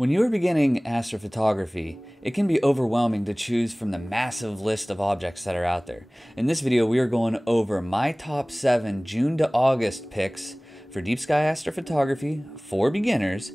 When you are beginning astrophotography, it can be overwhelming to choose from the massive list of objects that are out there. In this video, we are going over my top 7 June to August picks for deep sky astrophotography for beginners,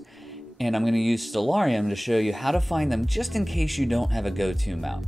and I'm going to use Stellarium to show you how to find them just in case you don't have a go-to mount.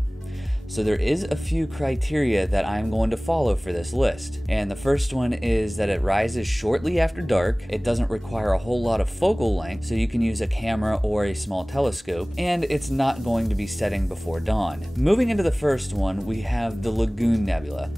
So there is a few criteria that I'm going to follow for this list. And the first one is that it rises shortly after dark. It doesn't require a whole lot of focal length, so you can use a camera or a small telescope, and it's not going to be setting before dawn. Moving into the first one, we have the Lagoon Nebula.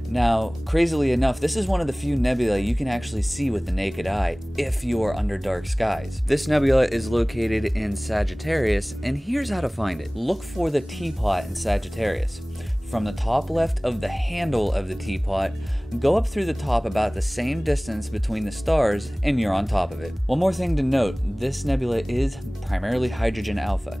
Now, crazily enough, this is one of the few nebulae you can actually see with the naked eye if you're under dark skies. This nebula is located in Sagittarius, and here's how to find it. Look for the teapot in Sagittarius. From the top left of the handle of the teapot, go up through the top about the same distance between the stars, and you're on top of it. One more thing to note, this nebula is primarily hydrogen alpha.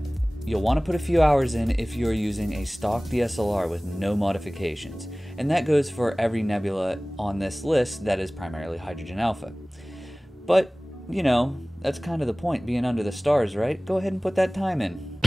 You'll want to put a few hours in if you're using a stock DSLR with no modifications, and that goes for every nebula on this list that is primarily hydrogen alpha. But, you know, that's kind of the point, being under the stars, right? Go ahead and put that time in.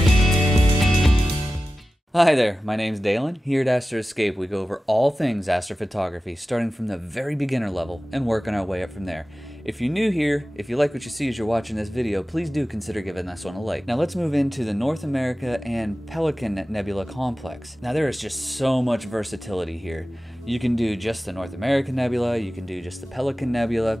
Hi there, my name's Dalen. Here at Astro Escape, we go over all things astrophotography, starting from the very beginner level and working our way up from there. If you're new here, if you like what you see as you're watching this video, please do consider giving this one a like. Now let's move into the North America and Pelican Nebula Complex. Now there is just so much versatility here. You can do just the North American Nebula, you can do just the Pelican Nebula,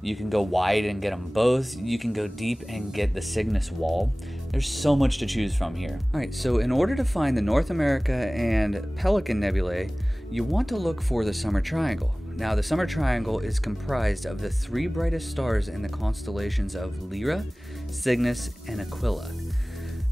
you can go wide and get them both, you can go deep and get the Cygnus Wall. There's so much to choose from here. All right, so in order to find the North America and Pelican Nebulae, you want to look for the Summer Triangle. Now, the Summer Triangle is comprised of the three brightest stars in the constellations of Lyra, Cygnus, and Aquila.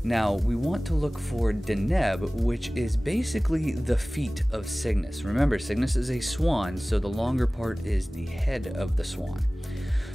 Now, we want to look for Deneb, which is basically the feet of Cygnus. Remember, Cygnus is a swan, so the longer part is the head of the swan.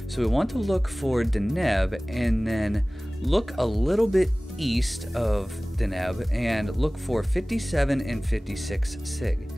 So we want to look for Deneb and then look a little bit east of Deneb and look for 57 and 56 Sig.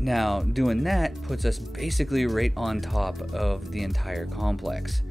Now, doing that puts us basically right on top of the entire complex.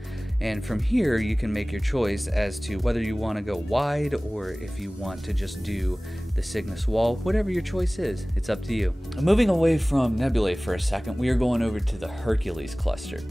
And from here, you can make your choice as to whether you want to go wide or if you want to just do the Cygnus wall, whatever your choice is, it's up to you. Moving away from nebulae for a second, we are going over to the Hercules cluster.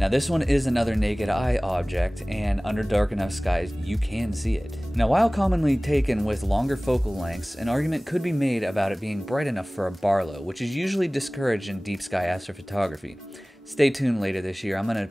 Now this one is another naked eye object, and under dark enough skies, you can see it. Now while commonly taken with longer focal lengths, an argument could be made about it being bright enough for a Barlow, which is usually discouraged in deep sky astrophotography. Stay tuned later this year, I'm going to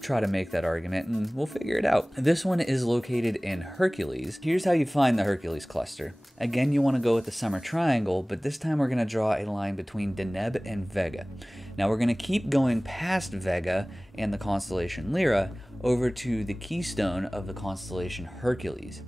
try to make that argument and we'll figure it out. This one is located in Hercules. Here's how you find the Hercules cluster. Again, you want to go with the summer triangle, but this time we're going to draw a line between Deneb and Vega. Now we're going to keep going past Vega and the constellation Lyra over to the keystone of the constellation Hercules.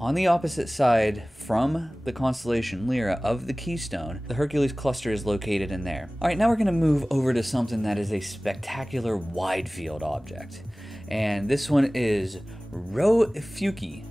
On the opposite side from the constellation Lyra of the Keystone, the Hercules cluster is located in there. Alright, now we're going to move over to something that is a spectacular wide field object. And this one is Ophiuchi.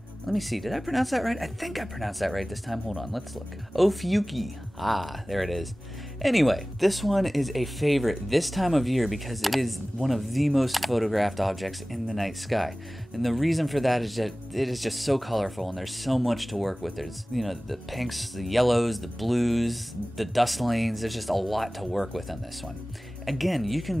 Let me see, did I pronounce that right? I think I pronounced that right this time. Hold on, let's look. Ophiuchi. Ah, there it is. Anyway, this one is a favorite this time of year because it is one of the most photographed objects in the night sky. And the reason for that is that it is just so colorful and there's so much to work with. There's, you know, the pinks, the yellows, the blues, the dust lanes. There's just a lot to work with on this one. Again, you can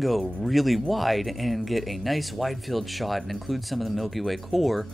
go really wide and get a nice wide field shot and include some of the Milky Way core,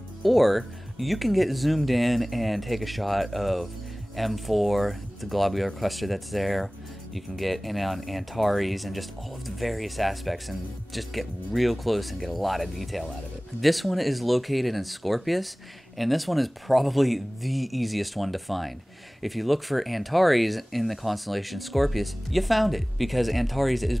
or you can get zoomed in and take a shot of M4, the globular cluster that's there. You can get in on Antares and just all of the various aspects and just get real close and get a lot of detail out of it. This one is located in Scorpius, and this one is probably the easiest one to find. If you look for Antares in the constellation Scorpius, you found it because Antares is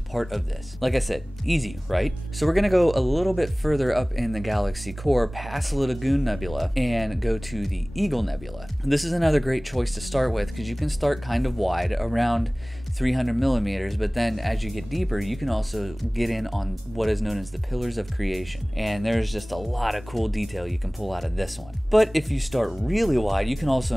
part of this. Like I said, easy, right? So we're gonna go a little bit further up in the galaxy core past the Lagoon Nebula and go to the Eagle Nebula. This is another great choice to start with because you can start kind of wide around 300 millimeters, but then as you get deeper, you can also get in on what is known as the pillars of creation. And there's just a lot of cool detail you can pull out of this one. But if you start really wide, you can also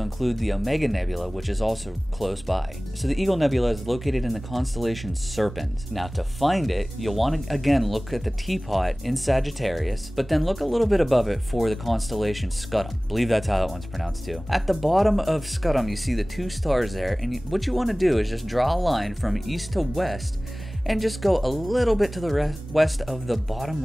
include the Omega Nebula which is also close by. So the Eagle Nebula is located in the constellation Serpent. Now to find it, you'll want to again look at the teapot in Sagittarius, but then look a little bit above it for the constellation Scutum. I believe that's how that one's pronounced too. At the bottom of Scutum, you see the two stars there, and what you want to do is just draw a line from east to west and just go a little bit to the west of the bottom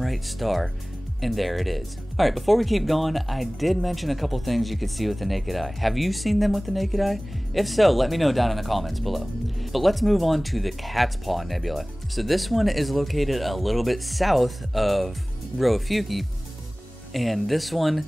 right star and there it is. All right, before we keep going, I did mention a couple things you could see with the naked eye. Have you seen them with the naked eye? If so, let me know down in the comments below. But let's move on to the Cat's Paw Nebula. So this one is located a little bit south of Ophiuchi, and this one,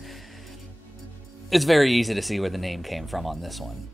it's very easy to see where the name came from on this one.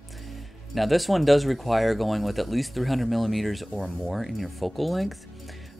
Now this one does require going with at least 300 millimeters or more in your focal length,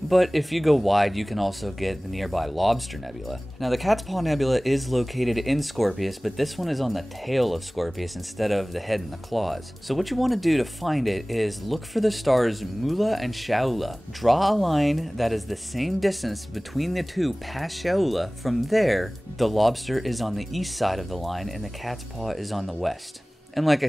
but if you go wide, you can also get the nearby Lobster Nebula. Now the Cat's Paw Nebula is located in Scorpius, but this one is on the tail of Scorpius instead of the head and the claws. So what you want to do to find it is look for the stars Mula and Shaula. Draw a line that is the same distance between the two past Shaula. From there, the lobster is on the east side of the line and the cat's paw is on the west. And like I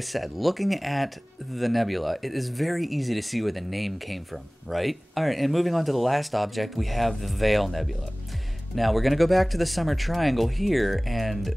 said, looking at the nebula, it is very easy to see where the name came from, right? All right, and moving on to the last object, we have the Veil Nebula. Now we're gonna go back to the Summer Triangle here, and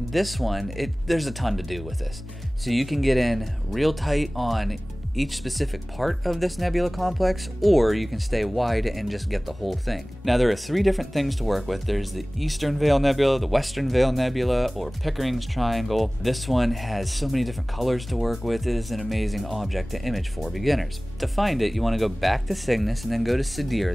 this one, it there's a ton to do with this. So you can get in real tight on each specific part of this nebula complex, or you can stay wide and just get the whole thing. Now there are three different things to work with. There's the Eastern Veil Nebula, the Western Veil Nebula, or Pickering's Triangle. This one has so many different colors to work with. It is an amazing object to image for beginners. To find it, you want to go back to Cygnus and then go to Sadr,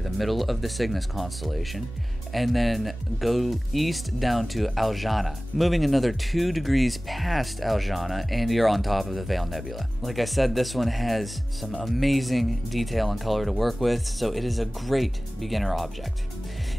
the middle of the Cygnus constellation, and then go east down to Aljanah. Moving another two degrees past Aljanah, and you're on top of the Veil Nebula. Like I said, this one has some amazing detail and color to work with, so it is a great beginner object.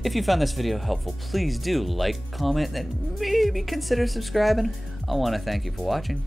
If you found this video helpful, please do like, comment, and maybe consider subscribing. I want to thank you for watching.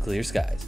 Clear skies.